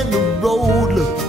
When the road looks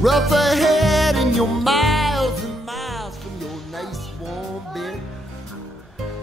rough ahead and you're miles and miles from your nice warm bed,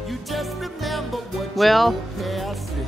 you just remember what Well. your past said.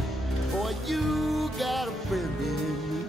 Boy, you got a friend in me.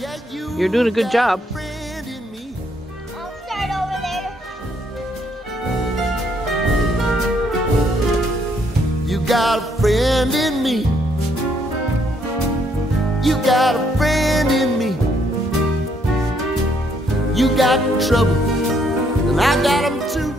Yeah, you You're doing a good job. friend in me. I'll start over there. You got a friend in me. You got a got trouble, and I got them too.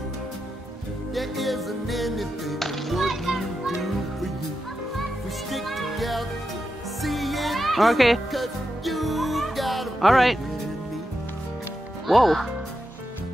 There isn't anything in what you do for you. We stick together, see it, Okay. cause you got a All right. in me. Whoa.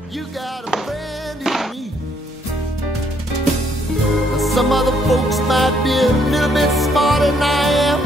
You got a friend in me. Now, some other folks might be a little bit smarter than I am,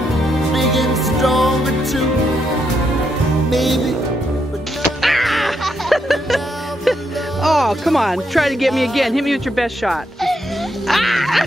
big and stronger too. Maybe, Oh, come on. Try to get me again. Hit me with your best shot. Ah!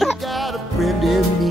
you got a friend in me.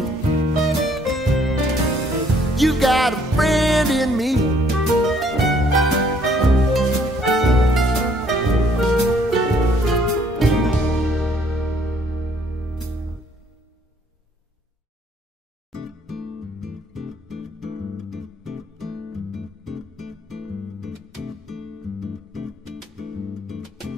You got a friend in me.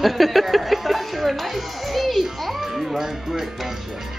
I thought you were a nice seat. You learn quick, don't you?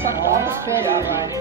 Sucked all the spit out of it.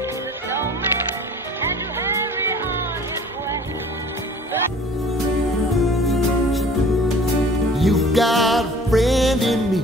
You got a friend in me.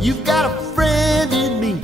You got a friend in me.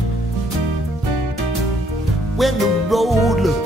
When the road looks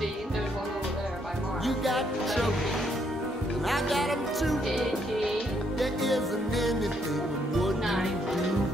Fifteen. You got a friend in me. Sixteen. There's one over there by Mark. You got trouble, and I got them too. Eighteen. There isn't anything we wouldn't Nine. do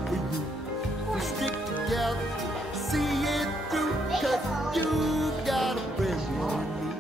for you. We stick together, see it through, cause you got a friend in me.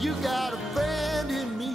You got a friend in me.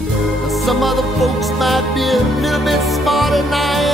Now, Some other folks might be a little bit smarter than I am,